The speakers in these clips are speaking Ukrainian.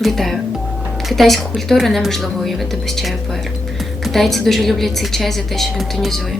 Вітаю! Китайську культуру неможливо уявити без чаю пуер. Китайці дуже люблять цей чай за те, що він тонізує,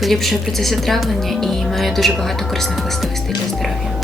поліпшує процеси травлення і має дуже багато корисних властивостей для здоров'я.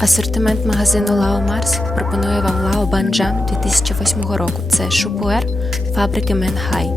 Асортимент магазину Лао Марс пропонує вам Лао Банджан 2008 року. Це шупуер фабрики Менхай.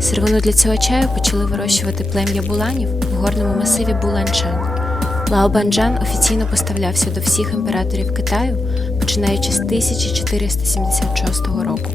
Сировину для цього чаю почали вирощувати плем'я буланів в горному масиві Буланчан. Лао Банджан офіційно поставлявся до всіх імператорів Китаю, починаючи з 1476 року.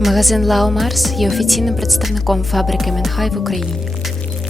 Магазин Лао Марс є офіційним представником фабрики Менхай в Україні.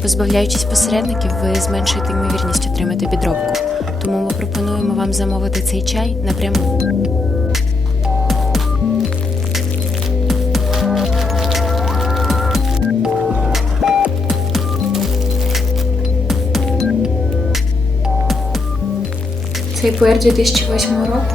Позбавляючись посередників, ви зменшуєте ймовірність отримати підробку. Тому ми пропонуємо вам замовити цей чай напряму. Цей пуер 2008 року.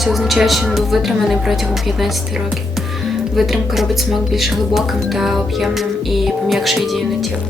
Це означає, що він був витриманий протягом 15 років. Витримка робить смак більш глибоким та об'ємним і пом'якшує дію на тіло.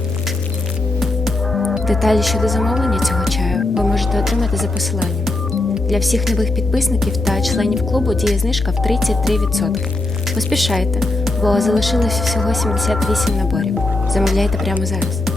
Деталі щодо замовлення цього чаю ви можете отримати за посиланням. Для всіх нових підписників та членів клубу діє знижка в 33%. Поспішайте, бо залишилось всього 78 наборів. Замовляйте прямо зараз.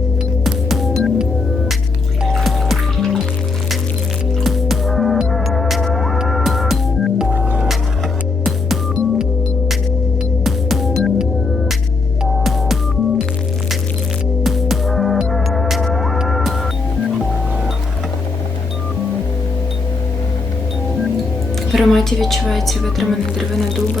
В ароматі відчувається витримана деревина дуба,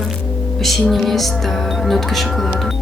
осінній ліс та нотки шоколаду.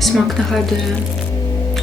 Смак нагадує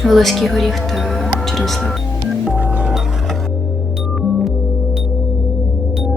волоський горіх та чорнослив.